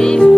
beef.